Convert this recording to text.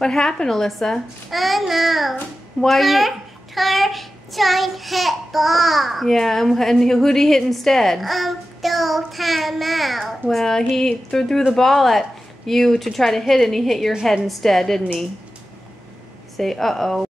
What happened, Alyssa? I know. Why you? Her, trying hit ball. Yeah, and, and who did he hit instead? Um, the timeout. Well, he threw, threw the ball at you to try to hit, and he hit your head instead, didn't he? Say, uh oh.